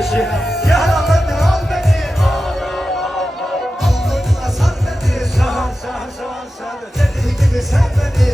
güneşi Yaraladın al beni. Aldığına sar beni. Sar sar sar sar Deli gibi sev beni.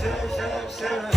Sev sev sev.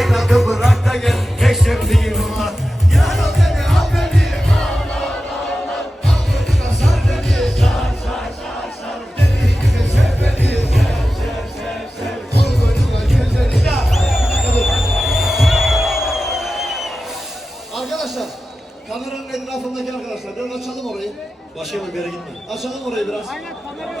Başka bir yere gitme. Açalım orayı biraz. Aynen kamerayı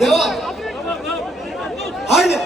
Devam. Haydi.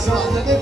Müsaadenle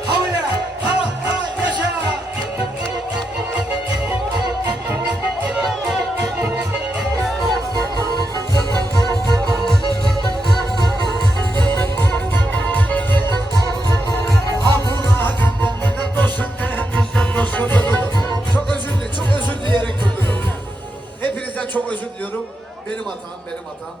Gerçekten çok özür diliyorum. Benim hatam, benim hatam.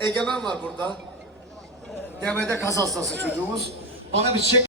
Egemen var burada. DM'de kas hastası çocuğumuz. Bana bir çiçek